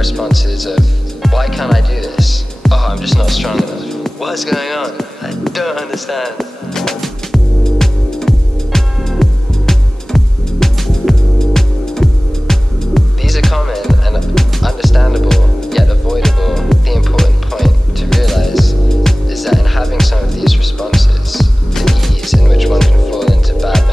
responses of, why can't I do this? Oh, I'm just not strong enough. What's going on? I don't understand.